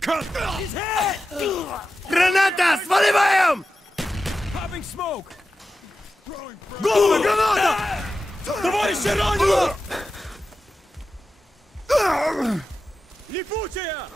Cut! He's hit! Граната! Сваливаем! Popping smoke! Голова, граната! Товарищи ранено! Липучая!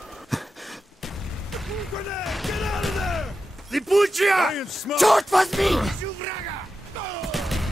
Grenade! Get out of there! Липучая! Laying smoke! Черт возьми!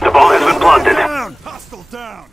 The bomb has been planted. Down! Hostile down!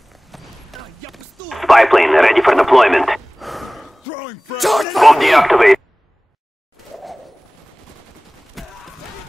Spy plane ready for deployment. Target Bomb deactivate.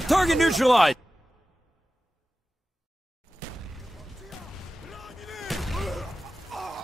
Target neutralized.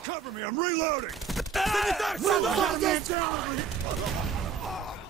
Cover me, I'm reloading.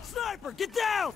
Sniper, get down.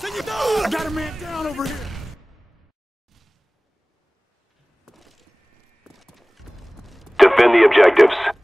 Send you down. I got a man down over here. Defend the objectives.